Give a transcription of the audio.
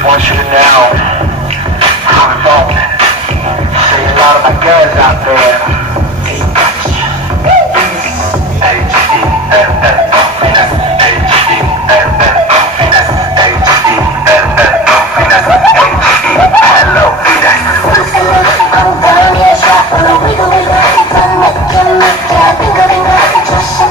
just want you to know I'm involved. See a lot of my guys out there.